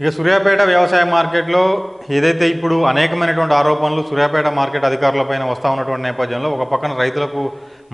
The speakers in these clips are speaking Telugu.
ఇక సూర్యాపేట వ్యవసాయ మార్కెట్లో ఏదైతే ఇప్పుడు అనేకమైనటువంటి ఆరోపణలు సూర్యాపేట మార్కెట్ అధికారులపైన వస్తూ ఉన్నటువంటి నేపథ్యంలో ఒక పక్కన రైతులకు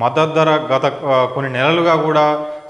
మద్దతు ధర గత కొన్ని నెలలుగా కూడా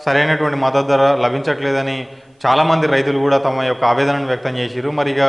సరైనటువంటి మద్దతు ధర లభించట్లేదని చాలామంది రైతులు కూడా తమ యొక్క ఆవేదనను వ్యక్తం చేసిరు మరి ఇక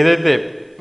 ఏదైతే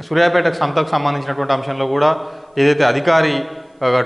సూర్యాపేటకు సంతకు సంబంధించినటువంటి అంశంలో కూడా ఏదైతే అధికారి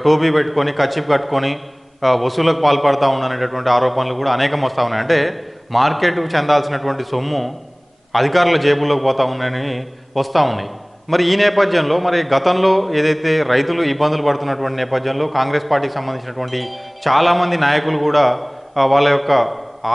టోపీ పెట్టుకొని కచ్చిప్ కట్టుకొని వసూలకు పాల్పడతా ఉన్నటువంటి ఆరోపణలు కూడా అనేకం వస్తూ ఉన్నాయి. అంటే మార్కెట్కు చెందాల్సినటువంటి సొమ్ము అధికారుల జేబుల్లోకి పోతా ఉన్నాయని వస్తూ ఉన్నాయి. మరి ఈ నేపథ్యంలో మరి గతంలో ఏదైతే రైతులు ఇబ్బందులు పడుతున్నటువంటి నేపథ్యంలో కాంగ్రెస్ పార్టీకి సంబంధించినటువంటి చాలామంది నాయకులు కూడా వాళ్ళ యొక్క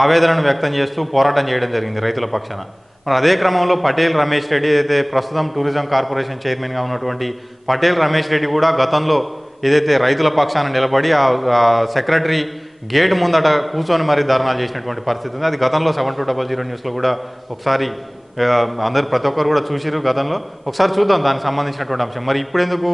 ఆవేదనను వ్యక్తం చేస్తూ పోరాటం చేయడం జరిగింది రైతుల పక్షాన. మరి అదే క్రమంలో పటేల్ రమేష్ రెడ్డి అయితే ప్రస్తుతం టూరిజం కార్పొరేషన్ చైర్మన్గా ఉన్నటువంటి పటేల్ రమేష్ రెడ్డి కూడా గతంలో ఏదైతే రైతుల పక్షాన నిలబడి ఆ సెక్రటరీ గేట్ ముందట కూర్చొని మరి ధర్నాలు చేసినటువంటి పరిస్థితి ఉంది. అది గతంలో సెవెన్ టూ డబల్ జీరో న్యూస్లో కూడా ఒకసారి అందరు ప్రతి ఒక్కరు కూడా చూసిరు గతంలో. ఒకసారి చూద్దాం దానికి సంబంధించినటువంటి అంశం. మరి ఇప్పుడు ఎందుకు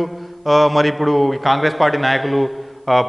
మరి ఇప్పుడు ఈ కాంగ్రెస్ పార్టీ నాయకులు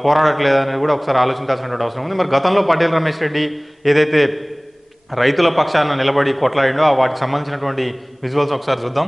పోరాడట్లేదని కూడా ఒకసారి ఆలోచించాల్సినటువంటి అవసరం ఉంది. మరి గతంలో పటేల్ రమేష్ రెడ్డి ఏదైతే రైతుల పక్షాన నిలబడి కొట్లాడిండో వాటికి సంబంధించినటువంటి విజువల్స్ ఒకసారి చూద్దాం.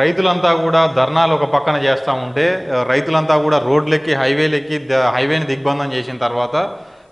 రైతులంతా కూడా ధర్నాలు ఒక పక్కన చేస్తూ ఉంటే రైతులంతా కూడా రోడ్లెక్కి హైవేలెక్కి హైవేని దిగ్బంధం చేసిన తర్వాత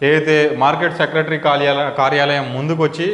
ఏదైతే మార్కెట్ సెక్రటరీ కార్యాలయ కార్యాలయం ముందుకొచ్చి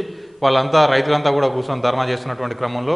వాళ్ళంతా రైతులంతా కూడా కూర్చొని ధర్నా చేస్తున్నటువంటి క్రమంలో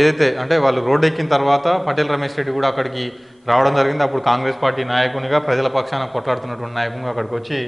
ఏదైతే అంటే వాళ్ళు రోడ్డు ఎక్కిన తర్వాత పటేల్ రమేష్ రెడ్డి కూడా అక్కడికి రావడం జరిగింది. అప్పుడు కాంగ్రెస్ పార్టీ నాయకునిగా ప్రజల పక్షాన కొట్లాడుతున్నటువంటి నాయకునిగా అక్కడికి వచ్చి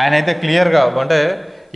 ఆయన అయితే క్లియర్గా అంటే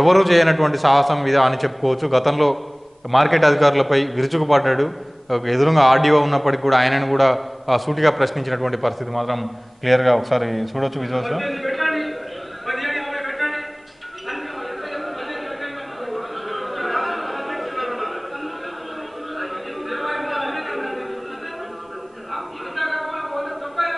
ఎవరు చేయనటువంటి సాహసం ఇది అని చెప్పుకోవచ్చు. గతంలో మార్కెట్ అధికారులపై విరుచుకుపడ్డాడు. ఎదురుగా ఆర్డీఓ ఉన్నప్పటికీ కూడా ఆయనను కూడా సూటిగా ప్రశ్నించినటువంటి పరిస్థితి మాత్రం క్లియర్గా ఒకసారి చూడొచ్చు విజువల్స్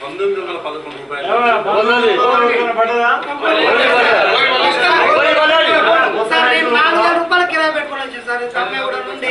పంతొమ్మిది వందల పదకొండు రూపాయలు కిరాయి సార్ నుండి.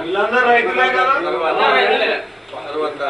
వీళ్ళందరూ రైతులే కదా తర్వాత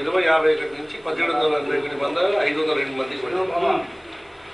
ఇరవై యాభై ఒకటి నుంచి పద్దెనిమిది వందల ఎనభై ఒకటి మంది ఐదు వందల రెండు పడింది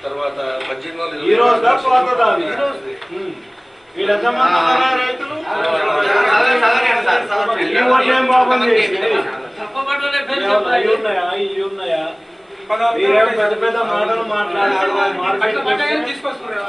తర్వాత పద్దెనిమిది వందల మీరేం పెద్ద పెద్ద మాటలు మాట్లాడారు.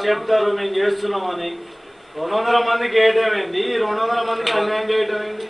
చెప్తారు మేము చేస్తున్నామని. రెండు వందల మందికి వేయటమేంది ఈ రెండు వందల మందికి అన్యాయం చేయటం ఏంది.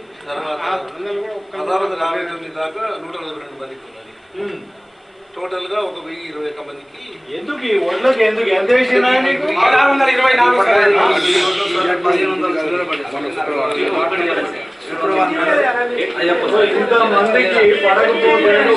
టోటల్గా ఒక వెయ్యి ఇరవై ఎందుకు? ఒళ్ళకి ఎందుకు? ఎంత వేసినా నీకు? ఇంత మందికి పడకపోతే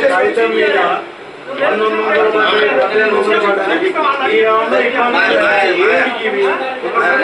కాగితం మీద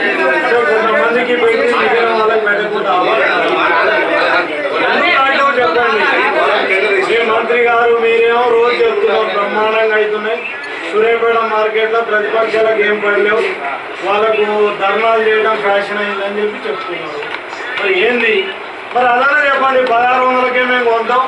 కొంతమందికి పెట్టి మిగిలిన వాళ్ళకి పెట్టకుండా చెప్పండి? మంత్రి గారు మీరేమో రోజు చెప్తున్నారు బ్రహ్మాండంగా అవుతున్నాయి. సూర్యాపేట మార్కెట్లో ప్రతిపక్షాలకు ఏం పడలేవు. వాళ్ళకు ధర్నాలు చేయడం ఫ్యాషన్ అయిందని చెప్పి చెప్తున్నారు. మరి ఏంది? మరి అలానే చెప్పండి పదహారు వందలకే మేము కొందాం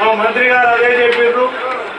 మా మంత్రి గారు అదే చెప్పారు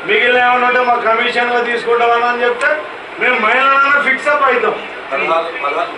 మిగిలిన ఏమన్నా ఉంటే మా కమిషన్గా తీసుకుంటామని అని చెప్తే మేము మహిళలన్నా ఫిక్స్ అప్ అవుతాం. పదహారు పదహారు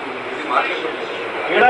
ఇక్కడ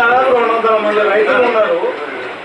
దాదాపు రెండు వందల మంది రైతులు ఉన్నారు.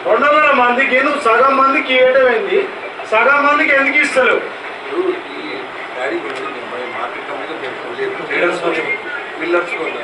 రెండు వందల మందికి నువ్వు సగం మందికి ఇవ్వటమైంది సగం మందికి ఎందుకు ఇస్తలేవు? డాడీ మార్కెట్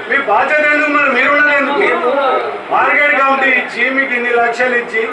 మీ బాధ్యత ఎందుకు మరి మీరు ఎందుకు? మార్కెట్ కమిటీ ఇచ్చి మీకు ఇన్ని లక్షలు ఇచ్చి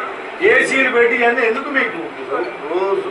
ఏసీలు పెట్టి ఇవన్నీ ఎందుకు మీకు? రోజు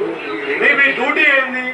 మీ డ్యూటీ ఏంది?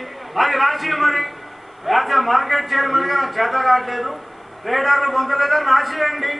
అది రాసి మరి. రాజా మార్కెట్ చైర్మన్గా చేత కావట్లేదు. ట్రేడర్లు పొందలేదని రాసియండి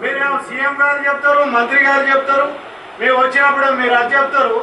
మీరేమో సీఎం గారు చెప్తారు మంత్రి గారు చెప్తారు. మీరు వచ్చినప్పుడు మీరు అది చెప్తారు.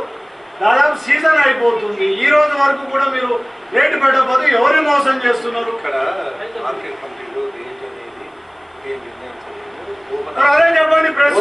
దాదాపు సీజన్ అయిపోతుంది. ఈ రోజు వరకు కూడా మీరు రేటు పెట్టకపోతే ఎవరిని మోసం చేస్తున్నారు? ఇక్కడ మార్కెట్ కంపెనీలో రేట్ అనేది ఏం నిర్ణయించలేదు. మరి అదే చెప్పండి ప్రెస్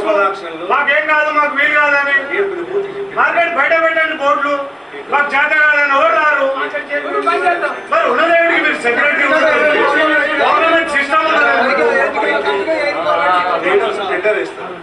మాకేం కాదు మాకు వీలు కాదని. మార్కెట్ బయట పెట్టండి బోర్డులు మాకు చేత కాదని ఎవరు రారు మరి ఉన్నదేమిటి మీరు secretary government system traders tender ఇస్తారు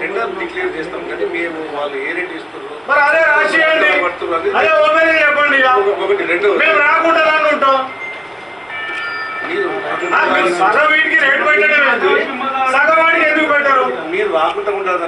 టెండర్ డిక్లేర్ చేస్తాం కానీ మేము వాళ్ళు ఏ రేట్ ఇస్తారు మరి అదే రాసియండి అదే ఓపెన్ చెప్పండి ఇక. ఒకటి రెండు మేము రాకుండా అనుకుంటాం మీరు ఆ, మీరు సగం వీటికి రేటు పెట్టడం ఏంటి? సగం వాడికి ఎందుకు పెట్టరు మీరు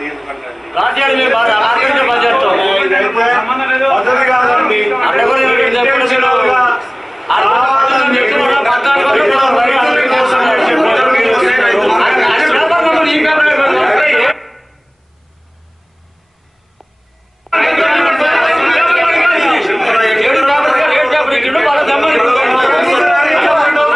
మీరు బాగా మార్కెట్ పద్ధతి కాదండి అట్లా కూడా ఎవరు చెప్పలేదు. ఇంటెన్షనల్గా కావాలని చెప్పి రైతుల్ని మోసం చేసే పద్ధతి మీరు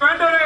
వెంటనే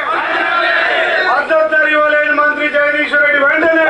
మద్దతు ఇవ్వలేని మంత్రి జగదీశ్వర్ రెడ్డి వెంటనే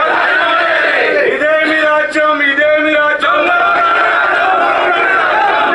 ఇదే మీ రాజ్యం ఇదే మీ రాజ్యం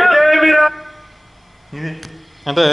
ఇదే మీ రాజ్యం ఇది. అంటే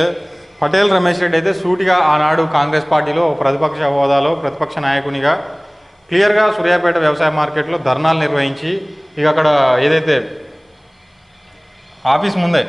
పటేల్ రమేష్ రెడ్డి అయితే సూటిగా ఆనాడు కాంగ్రెస్ పార్టీలో ప్రతిపక్ష హోదాలో ప్రతిపక్ష నాయకునిగా క్లియర్గా సూర్యాపేట వ్యవసాయ మార్కెట్లో ధర్నాలు నిర్వహించి ఇక అక్కడ ఏదైతే ఆఫీస్ ముందే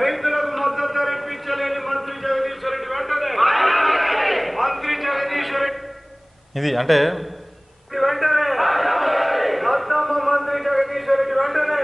రైతులకు మద్దతు ధర ఇప్పించలేని మంత్రి జగదీశ్వర్ రెడ్డి వెంటనే మంత్రి జగదీశ్వర్ రెడ్డి ఇది అంటే వెంటనే దత్తమ్మ మంత్రి జగదీశ్వర్ రెడ్డి వెంటనే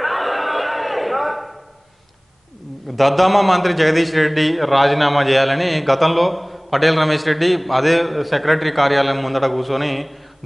దద్దమ్మ మంత్రి జగదీష్ రెడ్డి రాజీనామా చేయాలని గతంలో పటేల్ రమేష్ రెడ్డి అదే సెక్రటరీ కార్యాలయం ముందట కూర్చొని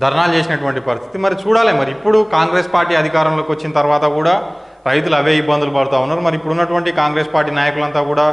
ధర్నాలు చేసినటువంటి పరిస్థితి. మరి చూడాలి మరి. ఇప్పుడు కాంగ్రెస్ పార్టీ అధికారంలోకి వచ్చిన తర్వాత కూడా రైతులు అవే ఇబ్బందులు పడుతూ ఉన్నారు. మరి ఇప్పుడు ఉన్నటువంటి కాంగ్రెస్ పార్టీ నాయకులంతా కూడా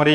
మరి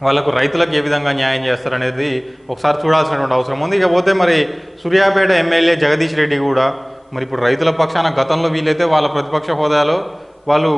వాళ్ళకు రైతులకు ఏ విధంగా న్యాయం చేస్తారనేది ఒకసారి చూడాల్సినటువంటి అవసరం ఉంది. ఇకపోతే మరి సూర్యాపేట ఎమ్మెల్యే జగదీష్ రెడ్డి కూడా మరి ఇప్పుడు రైతుల పక్షాన గతంలో వీలైతే వాళ్ళ ప్రతిపక్ష హోదాలో వాళ్ళు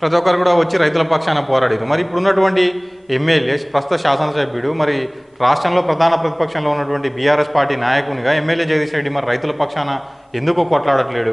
ప్రతి ఒక్కరు కూడా వచ్చి రైతుల పక్షాన పోరాడారు మరి ఇప్పుడు ఉన్నటువంటి ఎమ్మెల్యే ప్రస్తుత శాసనసభ్యుడు మరి రాష్ట్రంలో ప్రధాన ప్రతిపక్షంలో ఉన్నటువంటి బీఆర్ఎస్ పార్టీ నాయకునిగా ఎమ్మెల్యే జగదీష్ రెడ్డి మరి రైతుల పక్షాన ఎందుకు కొట్లాడట్లేడు?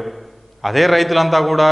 అదే రైతులంతా కూడా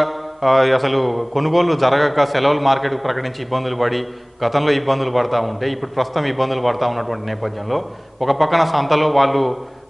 అసలు కొనుగోళ్ళు జరగక సెలవులు మార్కెట్కు ప్రకటించి ఇబ్బందులు పడి గతంలో ఇబ్బందులు పడతా ఉంటే ఇప్పుడు ప్రస్తుతం ఇబ్బందులు పడతా ఉన్నటువంటి నేపథ్యంలో ఒక పక్కన సంతలో వాళ్ళు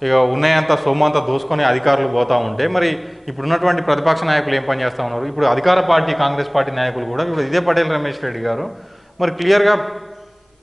ఇక ఉన్నాయంత సొమ్మంతా దోసుకొని అధికారులు పోతా ఉంటే మరి ఇప్పుడు ఉన్నటువంటి ప్రతిపక్ష నాయకులు ఏం పని చేస్తూ ఉన్నారు? ఇప్పుడు అధికార పార్టీ కాంగ్రెస్ పార్టీ నాయకులు కూడా ఇప్పుడు ఇదే పటేల్ రమేష్ రెడ్డి గారు మరి క్లియర్గా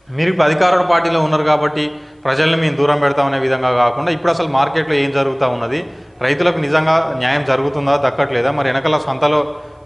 మీరు ఇప్పుడు అధికార పార్టీలో ఉన్నారు కాబట్టి ప్రజల్ని మేము దూరం పెడతామనే విధంగా కాకుండా ఇప్పుడు అసలు మార్కెట్లో ఏం జరుగుతూ ఉన్నది? రైతులకు నిజంగా న్యాయం జరుగుతుందా దక్కట్లేదా? మరి వెనకాల సంతలో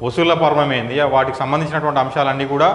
వసూళ్ళ పర్వం ఏంది? వాటికి సంబంధించినటువంటి అంశాలన్నీ కూడా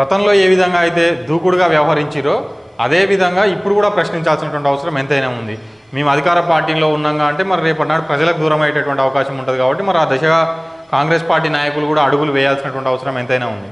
గతంలో ఏ విధంగా అయితే దూకుడుగా వ్యవహరించిరో అదే విధంగా ఇప్పుడు కూడా ప్రశ్నించాల్సినటువంటి అవసరం ఎంతైనా ఉంది. మేము అధికార పార్టీలో ఉన్నాగా అంటే మరి రేపటినాడు ప్రజలకు దూరం అయ్యేటటువంటి అవకాశం ఉంటుంది కాబట్టి మరి ఆ దిశగా కాంగ్రెస్ పార్టీ నాయకులు కూడా అడుగులు వేయాల్సినటువంటి అవసరం ఎంతైనా ఉంది.